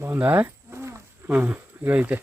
బాగుందా? ఇగో అయితే.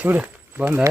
చూడు బాగుందా?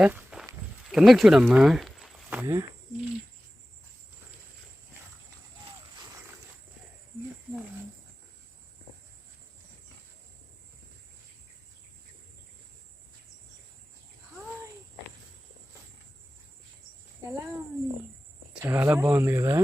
కిందకి చూడమ్మా. చాలా బాగుంది కదా?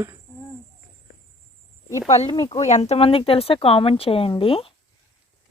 ఈ పళ్ళు మీకు ఎంతమందికి తెలుసో కామెంట్ చేయండి.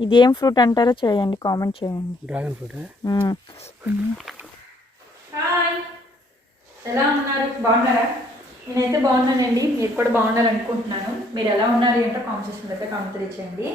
ఇదేం ఫ్రూట్ అంటారో చేయండి కామెంట్ చేయండి. Dragon fruit? హాయ్. ఎలా ఉన్నారు? బాగున్నారా? నేనైతే బాగున్నానండి. మీరు కూడా బాగున్నారనుకుంటున్నాను. మీరు ఎలా ఉన్నారు ఏంటో కామెంట్ సెక్షన్ అయితే కామెంట్ తెలియచేయండి.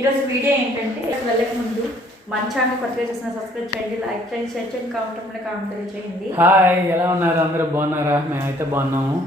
ఈరోజు వీడియో ఏంటంటే వెళ్ళక ముందు మన ఛానల్ కొత్తగా చూసిన సబ్స్క్రైబ్ చేయండి లైక్ చేయండి షేర్ చేయండి కామెంట్ మీద కామెంట్ తెలియచేయండి. హాయ్ ఎలా ఉన్నారు? అందరూ బాగున్నారా? మేమైతే బాగున్నాము.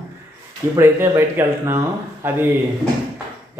ఇప్పుడైతే బయటకు వెళ్తున్నాము అది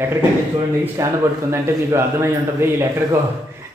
ఎక్కడికి వెళ్ళి చూడండి స్టాండ్ పడుతుంది. అంటే మీకు అర్థమై ఉంటుంది వీళ్ళు ఎక్కడికో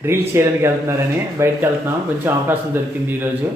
రీల్స్ చేయడానికి వెళ్తున్నారని బయటకు వెళ్తున్నాం. కొంచెం అవకాశం దొరికింది ఈరోజు.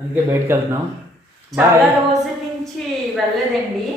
అందుకే బయటకు వెళ్తున్నాం. చాలా రోజుల నుంచి వెళ్ళలేదండి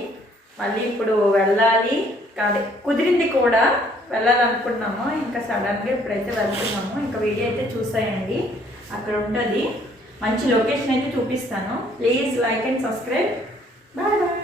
మళ్ళీ ఇప్పుడు వెళ్ళాలి. కాదు కుదిరింది కూడా వెళ్ళాలనుకున్నాము. ఇంకా సడన్గా ఇప్పుడైతే వెళ్తున్నాము. ఇంకా వీడియో అయితే చూసాయండి. అక్కడ ఉంటుంది. మంచి లొకేషన్ అయితే చూపిస్తాను. Please like and subscribe. Bye bye.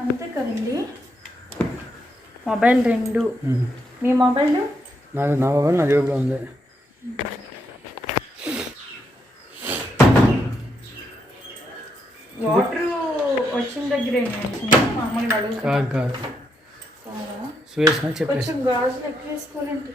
అంతే కదండి మొబైల్ రెండు. మీ మొబైల్? నాది నా మొబైల్ నా జేబులో ఉంది. వాటర్ వచ్చిన దగ్గర మామూలుగా అడుగుతా. కాదు కాదు. సుయేష్ణ చెప్పేసి. కొంచెం గాజులు ఎక్కువ వేసుకోవాలంటే.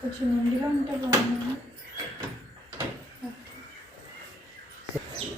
కొంచెం నిండుగా ఉంటే బాగుంది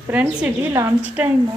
ఫ్రెండ్స్ ఇది లంచ్ టైము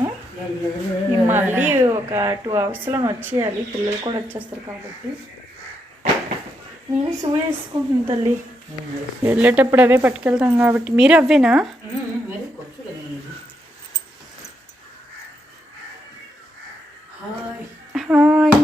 మళ్ళీ ఒక టూ అవర్స్లో వచ్చేయాలి. పిల్లలు కూడా వచ్చేస్తారు కాబట్టి. నేను షూ వేసుకుంటున్నాను తల్లి. వెళ్ళేటప్పుడు అవే పట్టుకెళ్తాం కాబట్టి. మీరు అవేనా హాయ్ హాయ్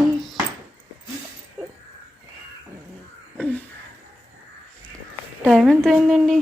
టైం ఎంత అయిందండి?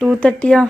టూ థర్టీయా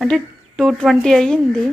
అంటే టూ ట్వంటీ అయ్యింది.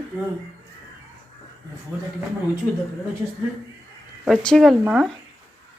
వచ్చేస్తుంది వచ్చేయగలమా?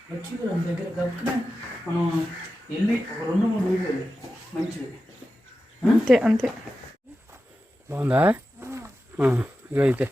వచ్చి మన దగ్గర కాబట్టి మనం వెళ్ళి ఒక రెండు మూడు రోజులు మంచిది. అంతే అంతే. బాగుందా? ఇగో అయితే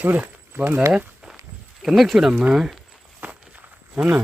చూడు బాగుందా? కిందకి చూడమ్మా. అన్న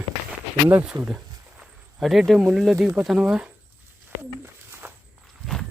కిందకి చూడు. అటు ఇటు ముళ్ళులో దిగిపోతానవా?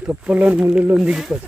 తుప్పల్లో ముళ్ళులో దిగిపోతా.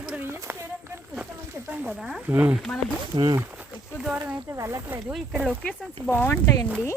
ఎక్కువ దూరం అయితే వెళ్ళట్లేదు. ఇక్కడ లొకేషన్స్ బాగుంటాయండి.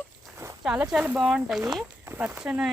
చాలా చాలా బాగుంటాయి. పచ్చని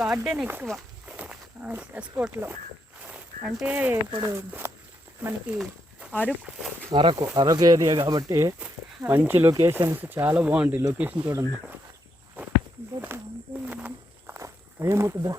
గార్డెన్ ఎక్కువ ఎస్కోట్లో. అంటే ఇప్పుడు మనకి అరకు. అరకు అరకు ఏరియా కాబట్టి మంచి లొకేషన్స్ చాలా బాగుంటాయి. లొకేషన్ చూడండి. ఏం ముట్టుద్దా?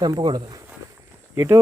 తెంపకూడదు. ఎటు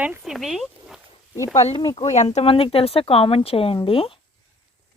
ఫ్రెండ్స్ ఇవి ఈ పళ్ళు మీకు ఎంతమందికి తెలుసో కామెంట్ చేయండి.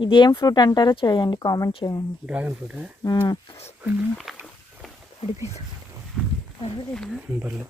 ఇదేం ఫ్రూట్ అంటారో చేయండి కామెంట్ చేయండి. Dragon fruit?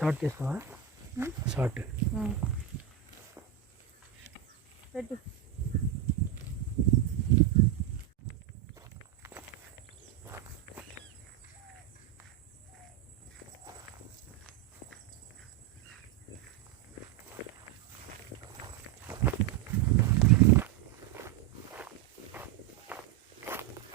షార్ట్ తీసుకోవా షార్ట్ మ్మ్.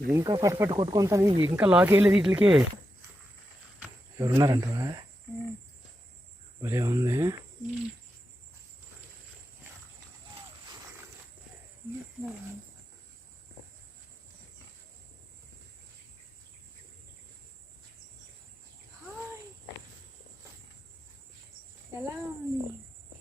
పెట్టు ఇంకా పట్టు పట్టు కొట్టుకుంటాను. ఇంకా లాక్ వేయలేదు వీటికి. ఎవరున్నారంటవా భలే ఉంది?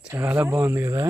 చాలా బాగుంది కదా?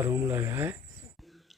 रूम लगा है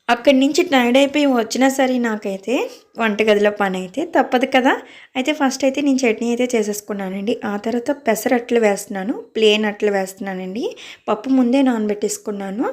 అక్కడి నుంచి టైర్డ్ అయిపోయి వచ్చినా సరే నాకైతే వంటగదిలో పని అయితే తప్పదు కదా. అయితే ఫస్ట్ అయితే నేను చట్నీ అయితే చేసేసుకున్నానండి. ఆ తర్వాత పెసరట్లు వేస్తున్నాను. ప్లేన్ అట్లు వేస్తున్నానండి. పప్పు ముందే నానబెట్టేసుకున్నాను.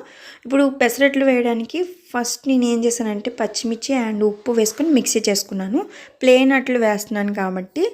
ఇప్పుడు పెసరట్లు వేయడానికి ఫస్ట్ నేను ఏం చేశానంటే పచ్చిమిర్చి అండ్ ఉప్పు వేసుకొని మిక్సీ చేసుకున్నాను. ప్లేన్ అట్లు వేస్తున్నాను కాబట్టి.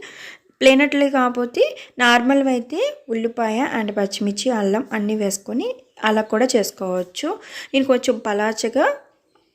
ప్లేన్ అట్లు కాకపోతే నార్మల్వి అయితే ఉల్లిపాయ అండ్ పచ్చిమిర్చి అల్లం అన్నీ వేసుకొని అలా కూడా చేసుకోవచ్చు. నేను కొంచెం పలాచగా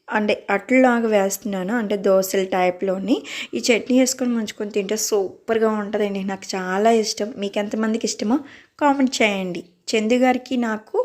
అంటే అట్లాగా వేస్తున్నాను అంటే దోశల టైప్లోని. ఈ చట్నీ వేసుకొని ముంచుకొని తింటే సూపర్గా ఉంటుందండి నాకు చాలా ఇష్టం. మీకు ఎంతమందికి ఇష్టమో కామెంట్ చేయండి. చందు గారికి నాకు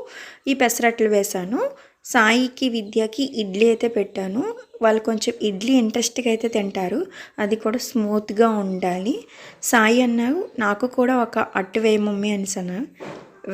ఈ పెసరట్లు వేశాను. సాయికి విద్యకి ఇడ్లీ అయితే పెట్టాను. వాళ్ళు కొంచెం ఇడ్లీ ఇంట్రెస్ట్గా అయితే తింటారు. అది కూడా స్మూత్గా ఉండాలి. సాయి అన్నారు నాకు కూడా ఒక అట్టు వేయ మమ్మీ అనేసాను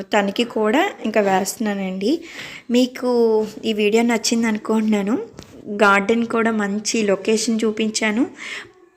తనకి కూడా ఇంకా వేస్తున్నానండి. మీకు ఈ వీడియో నచ్చింది అనుకుంటున్నాను. గార్డెన్ కూడా మంచి లొకేషన్ చూపించాను.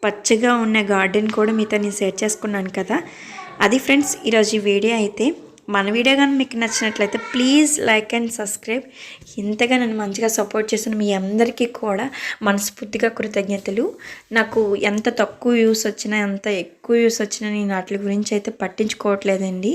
పచ్చగా ఉన్న గార్డెన్ కూడా మీతో నేను షేర్ చేసుకున్నాను కదా. అది ఫ్రెండ్స్ ఈరోజు ఈ వీడియో అయితే మన వీడియో కానీ మీకు నచ్చినట్లయితే ప్లీజ్ లైక్ అండ్ సబ్స్క్రైబ్. ఇంతగా నన్ను మంచిగా సపోర్ట్ చేసిన మీ అందరికీ కూడా మనస్ఫూర్తిగా కృతజ్ఞతలు. నాకు ఎంత తక్కువ వ్యూస్ వచ్చినా ఎంత ఎక్కువ వ్యూస్ వచ్చినా నేను వాటి గురించి అయితే పట్టించుకోవట్లేదండి.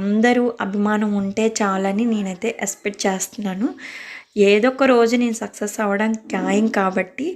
అందరూ అభిమానం ఉంటే చాలని నేనైతే ఎక్స్పెక్ట్ చేస్తున్నాను. ఏదో ఒక రోజు నేను సక్సెస్ అవ్వడం ఖాయం కాబట్టి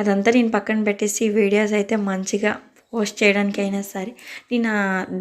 అదంతా నేను పక్కన పెట్టేసి వీడియోస్ అయితే మంచిగా పోస్ట్ చేయడానికైనా సరే. నేను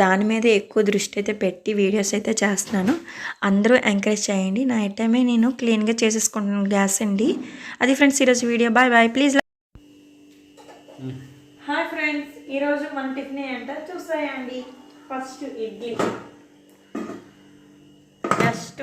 దాని మీద ఎక్కువ దృష్టి అయితే పెట్టి వీడియోస్ అయితే చేస్తున్నాను. అందరూ ఎంకరేజ్ చేయండి. నా టైమే నేను క్లీన్గా చేసేసుకుంటున్నాను గ్యాస్ అండి. అది ఫ్రెండ్స్ ఈరోజు video. Bye bye. Please hi friends ఈరోజు మన టిఫిన్ ఏంటో? చూసాయండి first idli. Next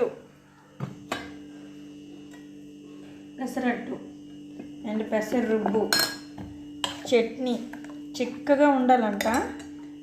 pesarattu. And పెసర రుబ్బు చట్నీ. చిక్కగా ఉండాలంట.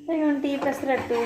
ఇదిగోండి ఈ పెసరట్టు.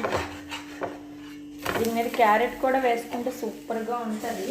దీని మీద క్యారెట్ కూడా వేసుకుంటే సూపర్గా ఉంటుంది.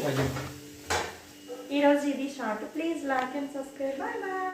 ఈరోజు ఇది short. Please like and subscribe. Bye bye.